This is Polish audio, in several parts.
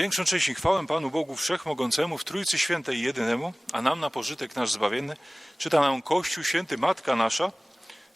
Największą cześć i chwałę Panu Bogu Wszechmogącemu w Trójcy Świętej Jedynemu, a nam na pożytek nasz zbawienny, czyta nam Kościół Święty Matka Nasza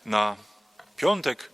na piątek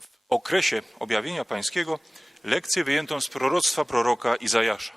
w okresie objawienia pańskiego lekcję wyjętą z proroctwa proroka Izajasza.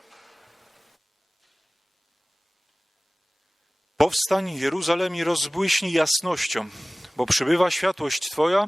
Powstań, Jeruzalem, i rozbłyśnij jasnością, bo przybywa światłość Twoja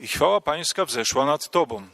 i chwała Pańska wzeszła nad Tobą.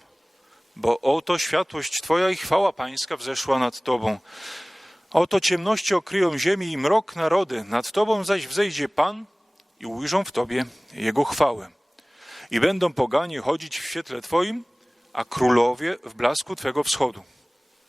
Bo oto światłość Twoja i chwała Pańska wzeszła nad Tobą. Oto ciemności okryją ziemię i mrok narody, nad Tobą zaś wzejdzie Pan i ujrzą w Tobie Jego chwałę. I będą poganie chodzić w świetle Twoim, a królowie w blasku Twego wschodu.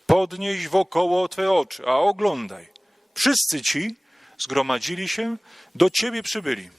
Podnieś wokoło Twe oczy, a oglądaj. Wszyscy ci zgromadzili się, do Ciebie przybyli.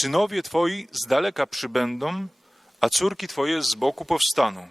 Synowie Twoi z daleka przybędą, a córki Twoje z boku powstaną.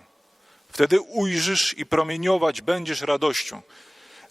Wtedy ujrzysz i promieniować będziesz radością.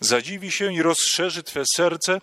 Zadziwi się i rozszerzy Twe serce,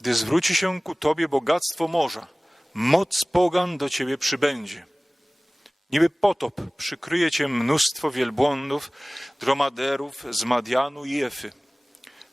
gdy zwróci się ku Tobie bogactwo morza. Moc pogan do Ciebie przybędzie. Niby potop przykryje Cię mnóstwo wielbłądów, dromaderów z Madianu i Efy.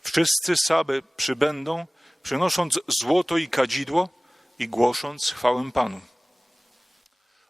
Wszyscy Saby przybędą, przynosząc złoto i kadzidło i głosząc chwałę Panu.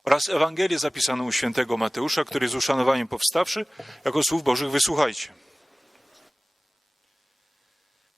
Oraz Ewangelię zapisaną u świętego Mateusza, który z uszanowaniem powstawszy, jako słów Bożych wysłuchajcie.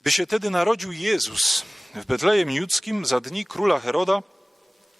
Gdy się tedy narodził Jezus w Betlejem Judzkim za dni króla Heroda,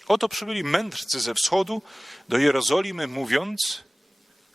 oto przybyli mędrcy ze wschodu do Jerozolimy, mówiąc,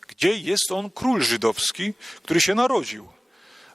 gdzie jest on król żydowski, który się narodził?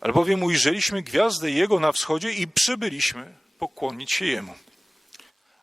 Albowiem ujrzeliśmy gwiazdę jego na wschodzie i przybyliśmy pokłonić się jemu.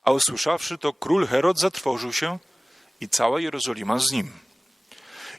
A usłyszawszy to, król Herod zatrwożył się i cała Jerozolima z nim.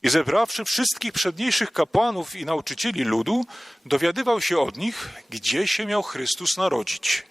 I zebrawszy wszystkich przedniejszych kapłanów i nauczycieli ludu, dowiadywał się od nich, gdzie się miał Chrystus narodzić.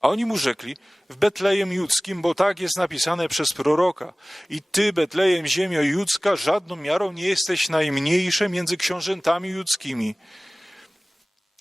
A oni mu rzekli, w Betlejem Judzkim, bo tak jest napisane przez proroka. I ty, Betlejem, ziemio judzka, żadną miarą nie jesteś najmniejsze między książętami judzkimi.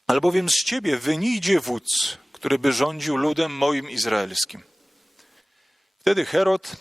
Albowiem z ciebie wynijdzie wódz, który by rządził ludem moim izraelskim. Wtedy Herod,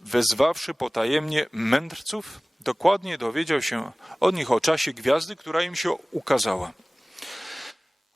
wezwawszy potajemnie mędrców, dokładnie dowiedział się od nich o czasie gwiazdy, która im się ukazała.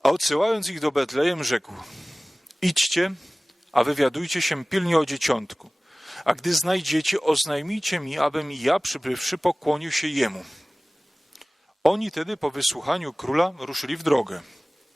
A odsyłając ich do Betlejem, rzekł: Idźcie, a wywiadujcie się pilnie o dzieciątku. A gdy znajdziecie, oznajmijcie mi, abym ja przybywszy pokłonił się jemu. Oni tedy po wysłuchaniu króla ruszyli w drogę.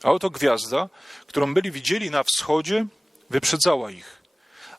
A oto gwiazda, którą byli widzieli na wschodzie, wyprzedzała ich,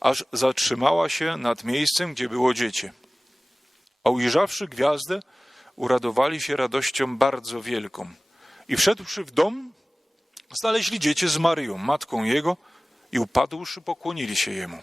aż zatrzymała się nad miejscem, gdzie było dziecię. A ujrzawszy gwiazdę, uradowali się radością bardzo wielką. I wszedłszy w dom, znaleźli dziecię z Maryją, matką jego, i upadłszy, pokłonili się jemu.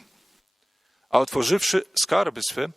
A otworzywszy skarby swe,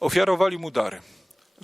ofiarowali mu dary: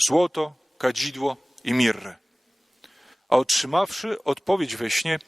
złoto, kadzidło i mirrę. A otrzymawszy odpowiedź we śnie,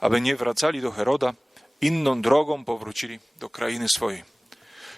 aby nie wracali do Heroda, inną drogą powrócili do krainy swojej.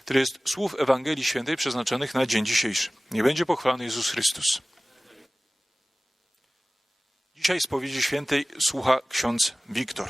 Tyle jest słów Ewangelii Świętej przeznaczonych na dzień dzisiejszy. Nie będzie pochwalony Jezus Chrystus. Dzisiaj spowiedzi świętej słucha ksiądz Wiktor.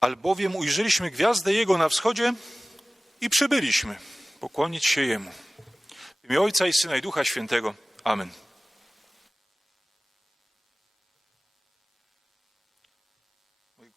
Albowiem ujrzeliśmy gwiazdę Jego na wschodzie i przybyliśmy pokłonić się Jemu. W imię Ojca i Syna i Ducha Świętego. Amen.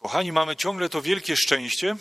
Kochani, mamy ciągle to wielkie szczęście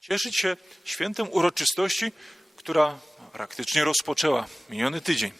cieszyć się świętem uroczystości, która praktycznie rozpoczęła miniony tydzień.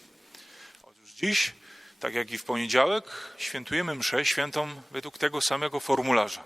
Otóż dziś, tak jak i w poniedziałek, świętujemy mszę świętą według tego samego formularza.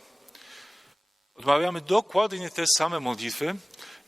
Odmawiamy dokładnie te same modlitwy,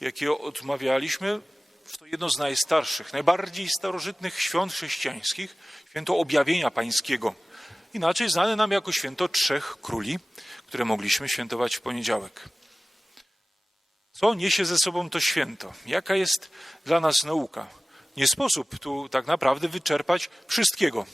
jakie odmawialiśmy w to jedno z najstarszych, najbardziej starożytnych świąt chrześcijańskich, święto objawienia pańskiego. Inaczej znane nam jako święto trzech króli, które mogliśmy świętować w poniedziałek. Co niesie ze sobą to święto? Jaka jest dla nas nauka? Nie sposób tu tak naprawdę wyczerpać wszystkiego,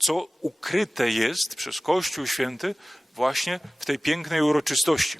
co ukryte jest przez Kościół Święty właśnie w tej pięknej uroczystości.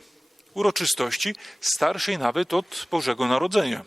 Uroczystości starszej nawet od Bożego Narodzenia.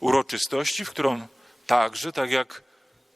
Uroczystości, w którą także, tak jak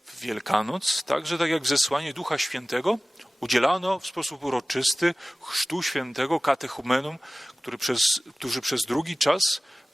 w Wielkanoc, także tak jak w zesłanie Ducha Świętego, udzielano w sposób uroczysty chrztu świętego katechumenom, który przez, którzy przez długi czas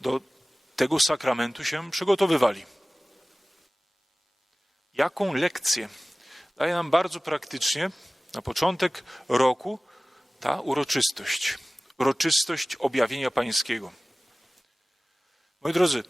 do tego sakramentu się przygotowywali. jaką lekcję daje nam bardzo praktycznie na początek roku ta uroczystość. Uroczystość objawienia Pańskiego. Moi drodzy,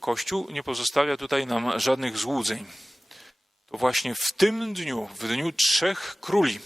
Kościół nie pozostawia tutaj nam żadnych złudzeń. To właśnie w tym dniu, w dniu trzech króli,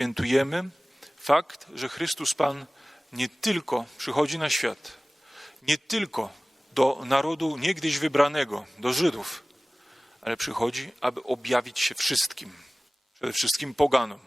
świętujemy fakt, że Chrystus Pan nie tylko przychodzi na świat, nie tylko do narodu niegdyś wybranego, do Żydów, ale przychodzi, aby objawić się wszystkim, przede wszystkim poganom.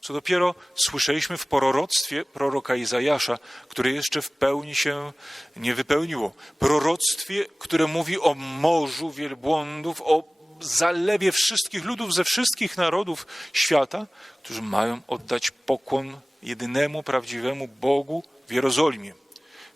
Co dopiero słyszeliśmy w proroctwie proroka Izajasza, które jeszcze w pełni się nie wypełniło. Proroctwie, które mówi o morzu wielbłądów, o zalewie wszystkich ludów ze wszystkich narodów świata, którzy mają oddać pokłon jedynemu prawdziwemu Bogu w Jerozolimie.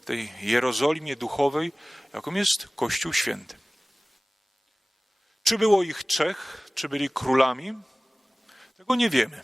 W tej Jerozolimie duchowej, jaką jest Kościół Święty. Czy było ich trzech, czy byli królami? Tego nie wiemy.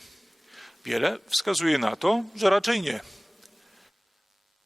Wiele wskazuje na to, że raczej nie.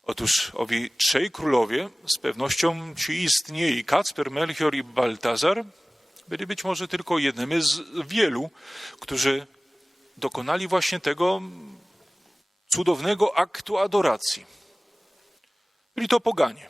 Otóż owi trzej królowie, z pewnością ci istnieli, Kacper, Melchior i Baltazar, byli być może tylko jednymi z wielu, którzy dokonali właśnie tego cudownego aktu adoracji. Byli to poganie.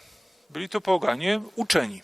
Byli to poganie uczeni.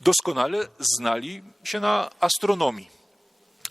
Doskonale znali się na astronomii.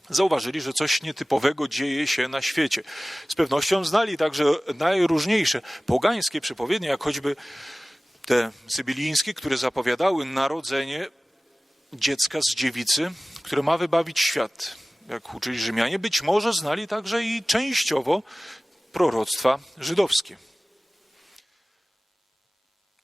Zauważyli, że coś nietypowego dzieje się na świecie. Z pewnością znali także najróżniejsze pogańskie przepowiednie, jak choćby te sybilińskie, które zapowiadały narodzenie dziecka z dziewicy, które ma wybawić świat. Jak uczyli Rzymianie, być może znali także i częściowo proroctwa żydowskie.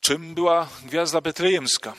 Czym była gwiazda betlejemska?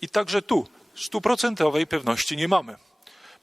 I także tu stuprocentowej pewności nie mamy.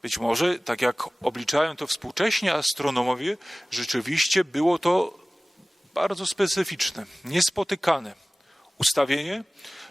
Być może, tak jak obliczają to współcześni astronomowie, rzeczywiście było to bardzo specyficzne, niespotykane ustawienie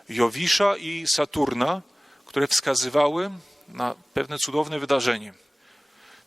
Jowisza i Saturna, które wskazywały na pewne cudowne wydarzenie.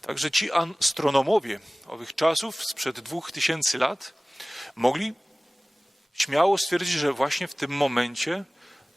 Także ci astronomowie owych czasów, sprzed dwóch tysięcy lat, mogli śmiało stwierdzić, że właśnie w tym momencie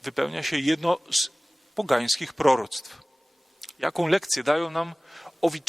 wypełnia się jedno z pogańskich proroctw. Jaką lekcję dają nam owi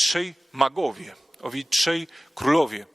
magowie, owi królowie?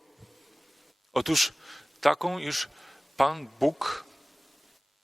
Otóż taką, iż Pan Bóg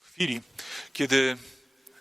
w chwili, kiedy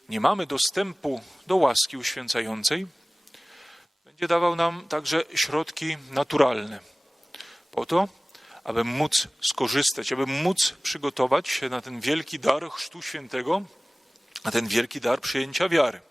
nie mamy dostępu do łaski uświęcającej, będzie dawał nam także środki naturalne po to, aby móc skorzystać, aby móc przygotować się na ten wielki dar Chrztu Świętego, na ten wielki dar przyjęcia wiary.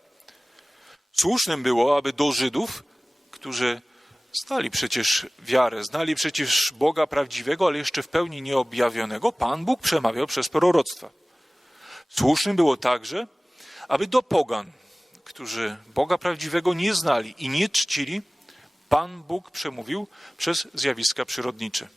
Słusznym było, aby do Żydów, którzy znali przecież wiarę, znali przecież Boga prawdziwego, ale jeszcze w pełni nieobjawionego, Pan Bóg przemawiał przez proroctwa. Słusznym było także, aby do pogan, którzy Boga prawdziwego nie znali i nie czcili, Pan Bóg przemówił przez zjawiska przyrodnicze.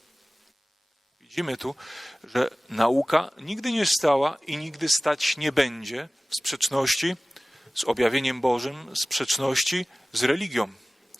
Widzimy tu, że nauka nigdy nie stała i nigdy stać nie będzie w sprzeczności z objawieniem Bożym, sprzeczności z religią.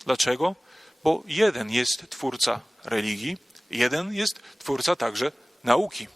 Dlaczego? Bo jeden jest twórca religii, jeden jest twórca także nauki.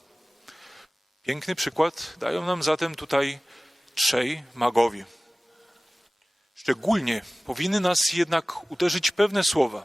Piękny przykład dają nam zatem tutaj trzej magowie. Szczególnie powinny nas jednak uderzyć pewne słowa.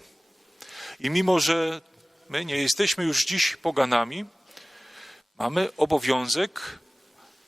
I mimo, że my nie jesteśmy już dziś poganami, mamy obowiązek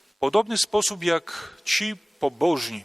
w podobny sposób jak ci pobożni,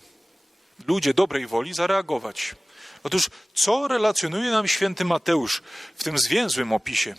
ludzie dobrej woli zareagować. Otóż, co relacjonuje nam święty Mateusz w tym zwięzłym opisie?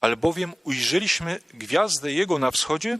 Albowiem ujrzeliśmy gwiazdę Jego na wschodzie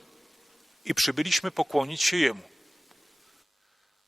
i przybyliśmy pokłonić się Jemu.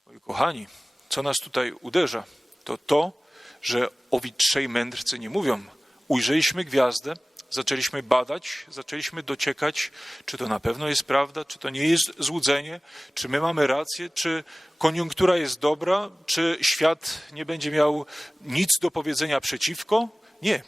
Moi kochani, co nas tutaj uderza, to to, że owi trzej mędrcy nie mówią, ujrzeliśmy gwiazdę, zaczęliśmy badać, zaczęliśmy dociekać, czy to na pewno jest prawda, czy to nie jest złudzenie, czy my mamy rację, czy koniunktura jest dobra, czy świat nie będzie miał nic do powiedzenia przeciwko. Nie.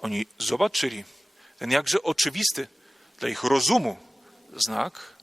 Oni zobaczyli ten jakże oczywisty dla ich rozumu znak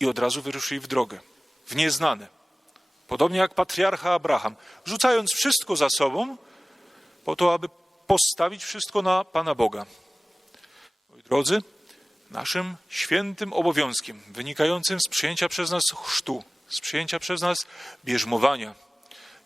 i od razu wyruszyli w drogę, w nieznane. Podobnie jak patriarcha Abraham, rzucając wszystko za sobą, po to, aby postawić wszystko na Pana Boga. Moi drodzy, naszym świętym obowiązkiem, wynikającym z przyjęcia przez nas chrztu, z przyjęcia przez nas bierzmowania.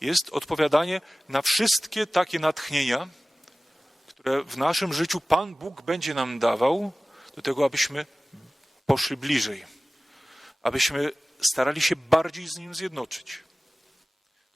Jest odpowiadanie na wszystkie takie natchnienia, które w naszym życiu Pan Bóg będzie nam dawał, do tego, abyśmy poszli bliżej, abyśmy starali się bardziej z Nim zjednoczyć.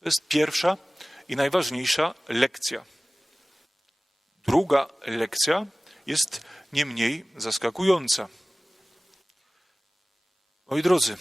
To jest pierwsza i najważniejsza lekcja. Druga lekcja jest nie mniej zaskakująca. Moi drodzy,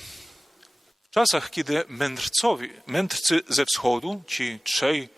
w czasach, kiedy mędrcowie, mędrcy ze wschodu, ci trzej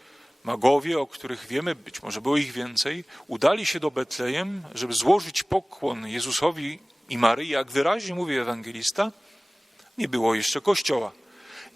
magowie, o których wiemy, być może było ich więcej, udali się do Betlejem, żeby złożyć pokłon Jezusowi i Maryi, jak wyraźnie mówi ewangelista, nie było jeszcze kościoła,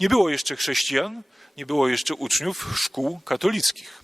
nie było jeszcze chrześcijan, nie było jeszcze uczniów szkół katolickich.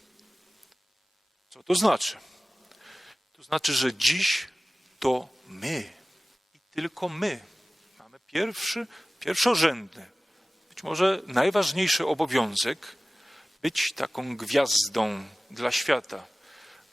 Co to znaczy? To znaczy, że dziś to my i tylko my mamy pierwszy, pierwszorzędny, być może najważniejszy obowiązek być taką gwiazdą dla świata.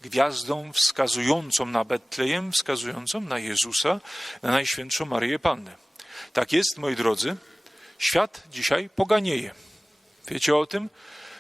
Gwiazdą wskazującą na Betlejem, wskazującą na Jezusa, na Najświętszą Maryję Pannę. Tak jest, moi drodzy, świat dzisiaj poganieje. Wiecie o tym,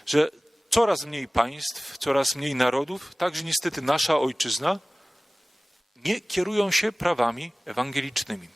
że coraz mniej państw, coraz mniej narodów, także niestety nasza ojczyzna, nie kierują się prawami ewangelicznymi.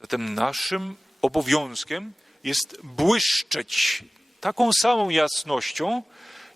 Zatem naszym obowiązkiem jest błyszczeć taką samą jasnością,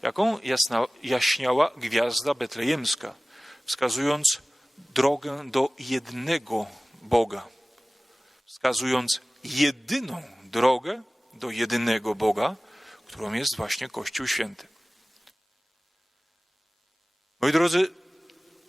jaką jasna, jaśniała gwiazda betlejemska, wskazując drogę do jednego Boga, wskazując jedyną drogę do jedynego Boga, którą jest właśnie Kościół Święty. Moi drodzy,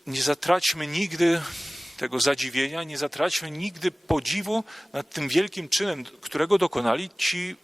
nie zatraćmy nigdy tego zadziwienia, nie zatraćmy nigdy podziwu nad tym wielkim czynem, którego dokonali ci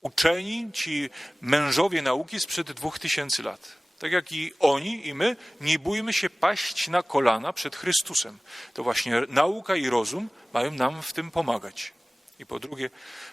uczeni, ci mężowie nauki sprzed dwóch tysięcy lat. Tak jak i oni, i my, nie bójmy się paść na kolana przed Chrystusem. To właśnie nauka i rozum mają nam w tym pomagać. I po drugie,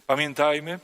pamiętajmy,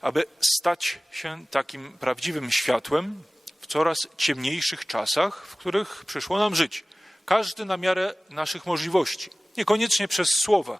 aby stać się takim prawdziwym światłem w coraz ciemniejszych czasach, w których przyszło nam żyć. Każdy na miarę naszych możliwości. Niekoniecznie przez słowa,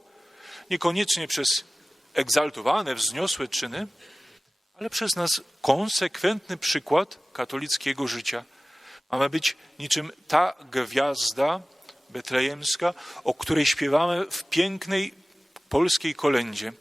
niekoniecznie przez egzaltowane, wzniosłe czyny, ale przez nas konsekwentny przykład katolickiego życia. Mamy być niczym ta gwiazda betlejemska, o której śpiewamy w pięknej polskiej kolędzie.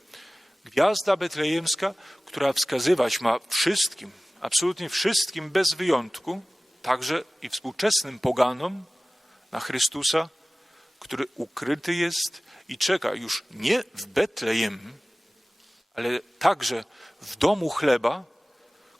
Gwiazda betlejemska, która wskazywać ma wszystkim, absolutnie wszystkim bez wyjątku, także i współczesnym poganom, na Chrystusa, który ukryty jest i czeka już nie w Betlejem, ale także w domu chleba,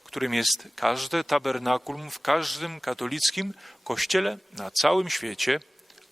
którym jest każde tabernakulum w każdym katolickim kościele na całym świecie.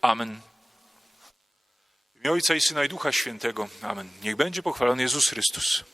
Amen. W imię Ojca i Syna i Ducha Świętego. Amen. Niech będzie pochwalony Jezus Chrystus.